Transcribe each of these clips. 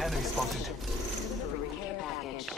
Enemy spotted. Care package.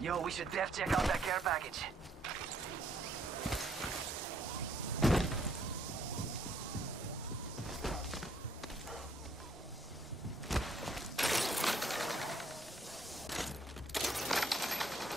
Yo, we should def check out that care package.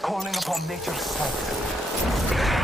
Calling upon nature's strength.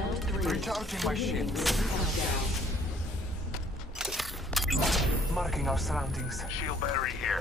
Round three. Recharging my Beginning shields. Marking our surroundings. Shield battery here.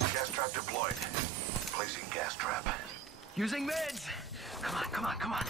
Gas trap deployed. Placing gas trap. Using meds. Come on, come on, come on.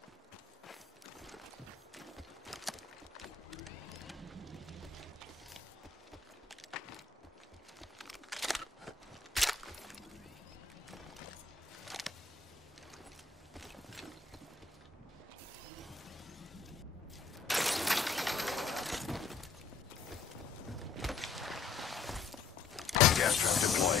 Gas trap deployed.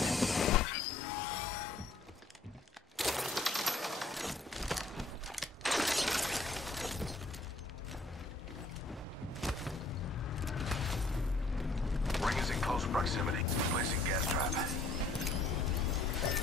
Ring is in close proximity. Placing gas trap.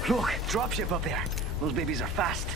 Look, dropship up there. Those babies are fast.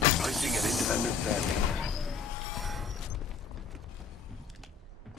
Placing an independent landing.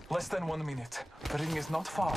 Less than one minute. The ring is not far.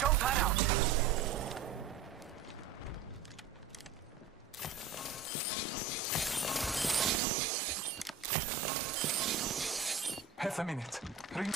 Jump pad out. Half a minute. Ring.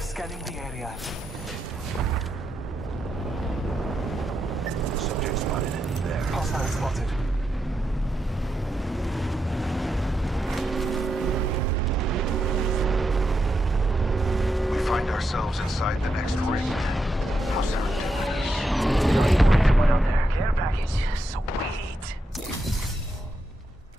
Scanning the area.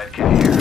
Medkit here.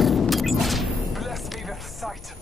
Bless me with sight.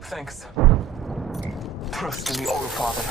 Thanks. Trust in the All Father.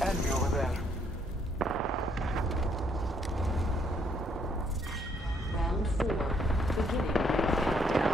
Enemy over there. Round four. Beginning countdown.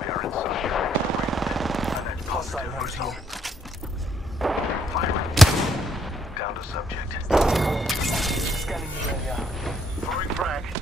We are inside the next ring. A net Hostile positive right result. here. Firing. Down to subject. Scanning the area. Throwing frag.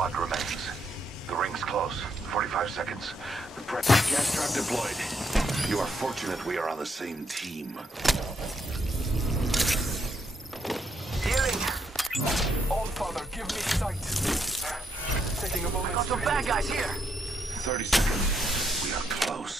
squad remains. The ring's close. 45 seconds. The press... Gas trap deployed. You are fortunate we are on the same team. Healing. All Father, give me sight. Taking a moment... We Got some bad guys here. 30 seconds. We are close.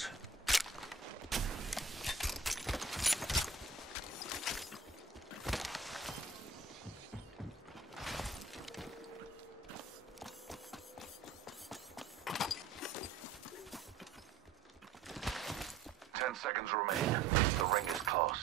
Ten seconds remain. The ring is close.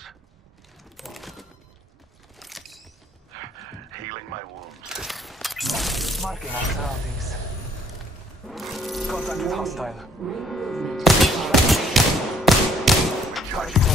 Healing my wounds. Marking our surroundings. Contact with hostile. Ring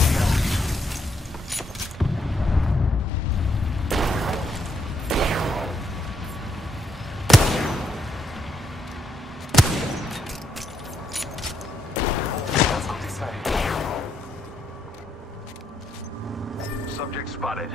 spotted.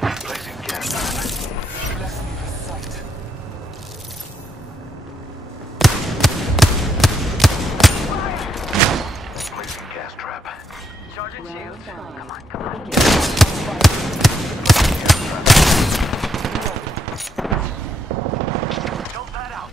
Placing gas trap. Bless me with sight. Placing gas trap. Sergeant Round Shields. five. Come on, come on. Beginning. Jump that out.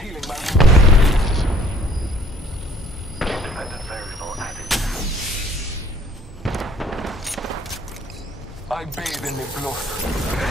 Healing my. Independent variable added. I bathe in the blood.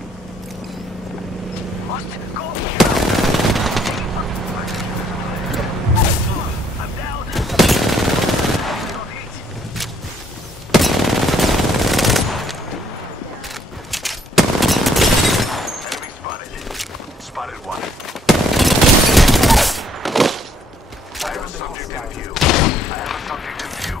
I have a subject in view.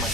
my.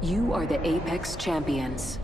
You are the Apex Champions.